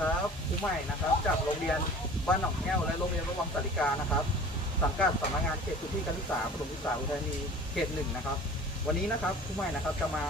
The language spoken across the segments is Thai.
ครับครูใหม่นะครับ จากโรงเรียนบ้านหนองแก้วและโรงเรียนระวังสาริกานะครับ สังกัดสำนักงานเขตพื้นที่การศึกษาประถมศึกษาอุทัยธานีเขตหนึ่งนะครับ วันนี้นะครับครูใหม่นะครับจะมา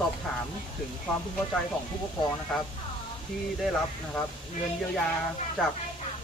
สอบถามถึงความพึงพอใจของผู้ปกครองนะครับ ที่ได้รับนะครับเงินเยียวยาจาก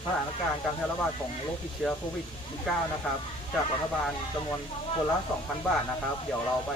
สถานการณ์การแพร่ระบาดของโรคติดเชื้อโควิด -19 นะครับ จากรัฐบาลจำนวนคนละ 2,000 บาทนะครับ เดี๋ยวเราไป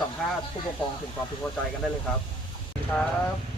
สัมภาษณ์ผู้ปกครองถึงความพึงพอใจกันได้เลยครับครับ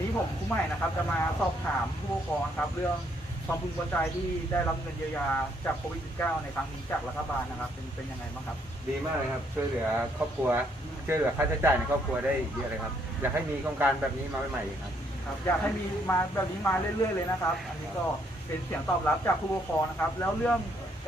วันนี้ผมครูใหม่นะครับจะมาสอบถามผู้ปกครองนะครับเรื่องความพึงพอใจที่ได้รับเงินเยียวยาจากโควิด -19 ในครั้งนี้จากรัฐบาลนะครับ เป็นเป็นยังไงบ้างครับ ดีมากเลยครับ ช่วยเหลือครอบครัว ช่วยเหลือค่าใช้จ่ายในครอบครัวได้เยอะเลยครับ อยากให้มีโครงการแบบนี้มาใหม่ๆอีกครับ ครับ อยากให้มีมาแบบนี้มาเรื่อยๆเลยนะครับ อันนี้ก็เป็นเสียงตอบรับจากผู้ปกครองนะครับ แล้วเรื่อง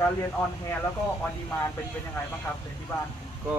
การเรียนออนแฮร์แล้วก็ออนดีมานเป็นเป็นยังไงบ้างครับในที่บ้าน ก็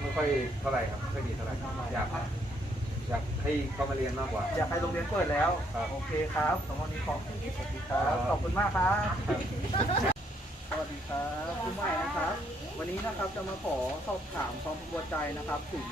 ไม่ค่อยเท่าไหร่ครับไม่ค่อยดีเท่าไหร่อยาก อยากให้เขามาเรียนมากกว่า อยากให้โรงเรียนเปิดแล้ว ครับ โอเคครับสำหรับวันนี้ขอบสวัสดีครับ ขอบคุณมากครับ สวัสดีครับคุณใหม่นะครับ วันนี้นะครับจะมาขอสอบถามความพึงพอใจนะครับ ถึง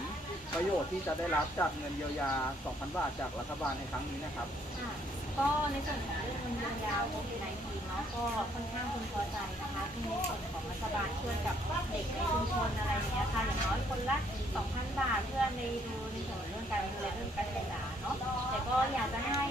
ประโยชน์ที่จะได้รับจากเงินเยียวยา 2,000 บาทจากรัฐบาลในครั้งนี้นะครับค่ะก็ในส่วนของเรื่องเงินเยียวยาโควิด19เนาะก็ค่อนข้างพึงพอใจนะคะที่ในส่วนของรัฐบาลช่วยกับเด็กในชุมชนอะไรอย่างเงี้ยค่ะอย่างน้อยคนละ2,000 บาทเพื่อในดูในส่วนเรื่องการดูแลเรื่องการศึกษาเนาะแต่ก็อยากจะให้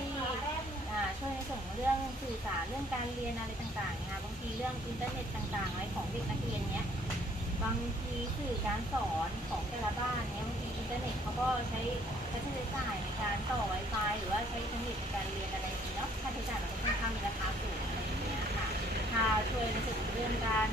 ช่วยในส่วนของเรื่องสื่อสารเรื่องการเรียนอะไรต่างๆนะคะบางทีเรื่องอินเทอร์เน็ตต่างๆอะไรของเด็กนักเรียนเนี้ย บางทีสื่อการสอนของแต่ละบ้านเนี้ยบางทีอินเทอร์เน็ตเขาก็ใช้ใช้ค่าใช้จ่ายในการต่อ Wi-Fi หรือว่าใช้อินเทอร์เน็ตในการเรียนอะไรอย่างเงี้ยเนาะค่าใช้จ่ายมันก็ค่อนข้างมีราคาสูงอะไรอย่างเงี้ยค่ะถ้าช่วยในส่วนเรื่องการ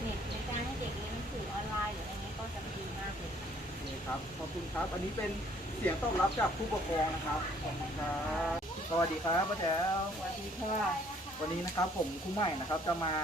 เน็ตในการให้เด็กเรียนหนังสือออนไลน์หรืออะไรเงี้ยก็จะดีมากเลยค่ะโอเคครับขอบคุณครับ อันนี้เป็นเสียงตอบรับจากผู้ปกครองนะครับขอบคุณครับสวัสดีครับป้าแจ๋วสวัสดีค่ะ วันนี้นะครับผมครูใหม่นะครับจะมา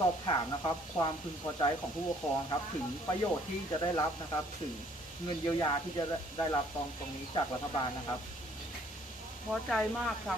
สอบถามนะครับ ความพึงพอใจของผู้ปกครองครับ ถึงประโยชน์ที่จะได้รับนะครับ ถึงเงินเยียวยาที่จะได้รับตรงตรงนี้จากรัฐบาลนะครับ พอใจมากค่ะ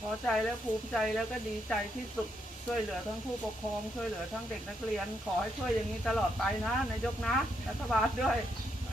พอใจและภูมิใจแล้วก็ดีใจที่สุดช่วยเหลือทั้งผู้ปกครองช่วยเหลือทั้งเด็กนักเรียน ขอให้ช่วยอย่างนี้ตลอดไปนะนายกนะรัฐบาลด้วย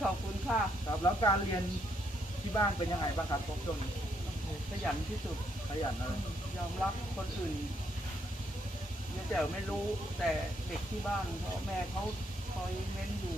ขอบคุณค่ะครับแล้วการเรียนที่บ้านเป็นยังไงบ้างครับช่วงนี้ ขยันที่สุดขยันเลยยอมรับคนอื่นยายแจ๋วไม่รู้แต่เด็กที่บ้านพ่อแม่เขาคอยเม้นอยู่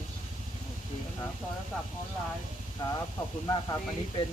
โอเคมีครับ โทรศัพท์ออนไลน์ ครับ ขอบคุณมากครับ อันนี้เป็น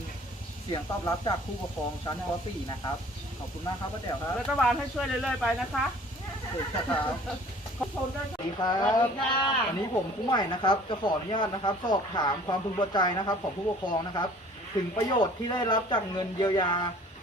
เสียงตอบรับจากผู้ปกครองชั้นป .4 นะครับ ขอบคุณมากครับป้าแจ๋วครับรัฐบาลให้ช่วยเรื่อยๆไปนะคะโอเคครับขอบคุณด้วยสวัสดีครับวันนี้ผมผู้ใหม่นะครับ จะขออนุญาตนะครับ สอบถามความพึงพอใจนะครับ ของผู้ปกครองนะครับ ถึงประโยชน์ที่ได้รับจากเงินเยียวยา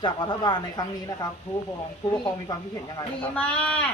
จากรัฐบาลในครั้งนี้นะครับ ผู้ปกครองผู้ปกครองมีความคิดเห็นยังไงดีนะครับ มาก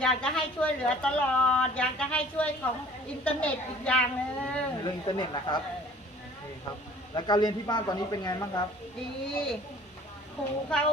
อยากจะให้ช่วยเหลือตลอด อยากจะให้ช่วยของอินเทอร์เน็ตอีกอย่างหนึ่งเรื่องอินเทอร์เน็ตนะครับนี่ครับ แล้วการเรียนที่บ้านตอนนี้เป็นไงบ้างครับ ดีครูเขา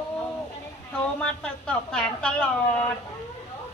โทรมาตอบถามตลอด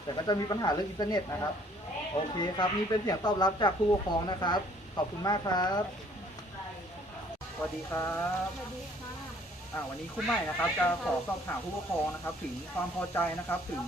แต่ก็จะมีปัญหาเรื่องอินเทอร์เน็ตนะครับ โอเคครับ นี่เป็นเสียงตอบรับจากผู้ปกครองนะครับ ขอบคุณมากครับ สวัสดีครับสวัสดีค่ะอ่าวันนี้ครูใหม่นะครับ จะขอสอบถามผู้ปกครองนะครับ ถึงความพอใจนะครับ ถึง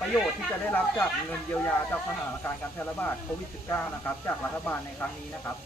ประโยชน์ที่จะได้รับจากเงินเยียวยาจากสถานการณ์การแพร่ระบาดโควิด -19 นะครับ จากรัฐบาลในครั้งนี้นะครับ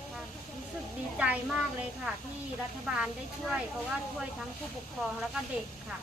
รู้สึกดีใจมากเลยค่ะ ที่รัฐบาลได้ช่วย เพราะว่าช่วยทั้งผู้ปกครองแล้วก็เด็กค่ะ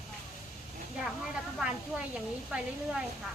อยากให้รัฐบาลช่วยอย่างนี้ไปเรื่อยๆค่ะ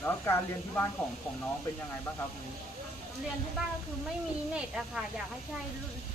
แล้วการเรียนที่บ้านของของน้องเป็นยังไงบ้างครับวันนี้เรียนที่บ้านก็คือไม่มีเน็ตอะค่ะ อยากให้ช่วย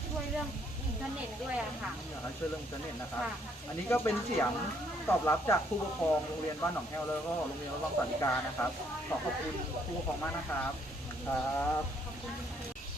ช่วยเรื่องอินเทอร์เน็ตด้วยอะค่ะ อยากให้ช่วยเรื่องอินเทอร์เน็ตนะครับ ค่ะ อันนี้ก็เป็นเสียงตอบรับจากผู้ปกครองโรงเรียนบ้านหนองแห้วแล้วก็โรงเรียนวัดสันติกานะครับ ขอขอบคุณผู้ปกครองมากนะครับครับ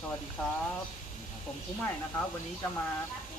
สวัสดีครับ ผมผู้ใหม่นะครับ วันนี้จะมา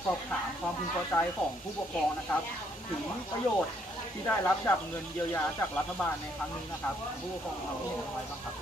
สอบถามความพึงพอใจของผู้ปกครองนะครับ ถึงประโยชน์ที่ได้รับจากเงินเยียวยาจากรัฐบาลในครั้งนี้นะครับ ผู้ปกครองเราที่เห็นอะไรบ้างครับ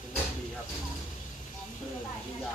เป็นเรื่องดีครับช่วยเหลือเยียวยา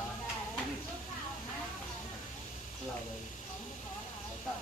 ชีวิตเราเลยใช้จ่าย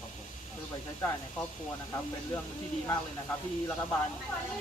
ครอบครัวคือไปใช้จ่ายในครอบครัวนะครับ เป็นเรื่องที่ดีมากเลยนะครับ ที่รัฐบาล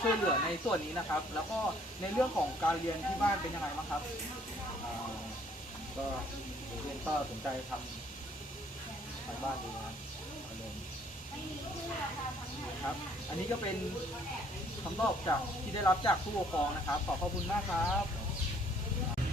ช่วยเหลือในส่วนนี้นะครับ แล้วก็ในเรื่องของการเรียนที่บ้านเป็นยังไงบ้างครับอ่า ก็เรียนก็สนใจทำทางบ้านดีนะครับเอาเดินครับ อันนี้ก็เป็นคำตอบจากที่ได้รับจากผู้ปกครองนะครับ ขอขอบคุณมากครับ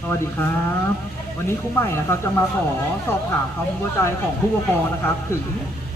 สวัสดีครับ วันนี้ครูใหม่นะครับ จะมาขอสอบถามความเข้าใจของผู้ปกครองนะครับ ถึง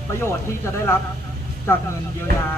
ประโยชน์ที่จะได้รับจากเงินเยียวยา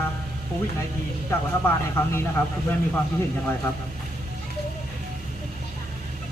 โควิด -19 จากรัฐบาลในครั้งนี้นะครับ คุณแม่มีความคิดเห็นอย่างไรครับ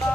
ก็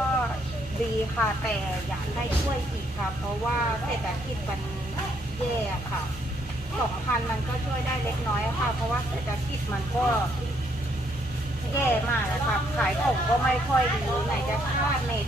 ดีค่ะ แต่อยากให้ช่วยอีกค่ะ เพราะว่าเศรษฐกิจมันแย่ค่ะสองพันมันก็ช่วยได้เล็กน้อยค่ะ เพราะว่าเศรษฐกิจมันก็แย่มากนะคะขายของก็ไม่ค่อยดีไหนจะค่าเน็ต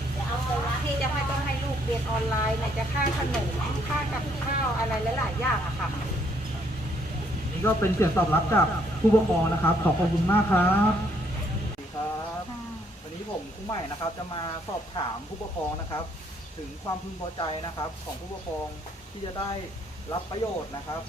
ที่จะให้ต้องให้ลูกเรียนออนไลน์ไหนจะค่าขนมค่ากับข้าวอะไรหลายๆอย่างอะค่ะ นี่ก็เป็นเสียงตอบรับจากผู้ปกครองนะครับ ขอบคุณมากครับ ผมครูใหม่นะครับ จะมาสอบถามผู้ปกครองนะครับ ถึงความพึงพอใจนะครับ ของผู้ปกครองที่จะได้รับประโยชน์นะครับ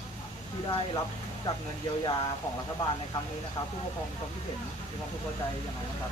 ที่ได้รับจากเงินเยียวยาของรัฐบาลในครั้งนี้นะครับ ผู้ปกครองมีความคิดเห็นมีความพึงพอใจอย่างไรบ้างครับ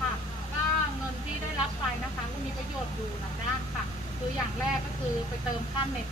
ค่ะก็เงินที่ได้รับไปนะคะก็มีประโยชน์อยู่หลายด้านค่ะ คืออย่างแรกก็คือไปเติมค่าเน็ต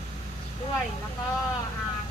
ด้วย แล้วก็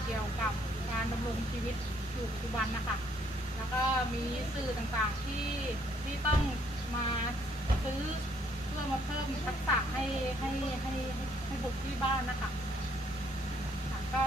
เกี่ยวกับการดำรงชีวิตอยู่ปัจจุบันนะคะ แล้วก็มีสื่อต่างๆที่ที่ต้อง มาซื้อเพื่อมาเพิ่มทักษะให้ให้ให้ให้ให้บุตรที่บ้านนะคะค่ะก็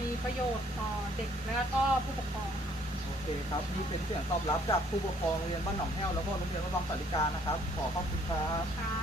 มีประโยชน์ต่อเด็กแล้วก็ผู้ปกครองค่ะ โอเคครับ นี่เป็นเสียงตอบรับจากผู้ปกครองโรงเรียนบ้านหนองแห้วแล้วก็โรงเรียนวัดบางสาริกานะครับ ขอขอบคุณครับ ค่ะ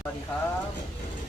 สวัสดีครับ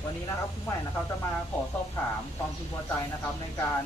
วันนี้นะครับผู้ใหม่นะครับจะมาขอสอบถามความพึงพอใจนะครับ ในการ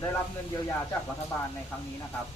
ได้รับเงินเยียวยาจากรัฐบาลในครั้งนี้นะครับ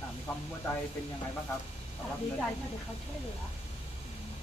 อ่ามีความพึงพอใจเป็นยังไงบ้างครับสำห รับดีเงินใจค่ะที่เขาช่วยเหลือ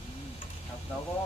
อืมครับแล้วก็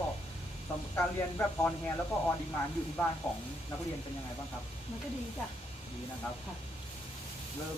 สำหรับการเรียนแบบออนแฮนแล้วก็ออนดีมานอยู่ที่บ้านของนักเรียนเป็นยังไงบ้างครับ มันก็ดีจ้ะดีนะครับ ค่ะเริ่ม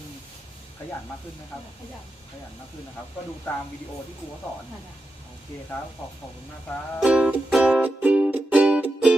ขยันมากขึ้นไหมครับ ขยันขยันมากขึ้นนะครับ ก็ดูตามวิดีโอที่ครูเขาสอน ค่ะ โอเคครับ ขอบขอบคุณมากครับ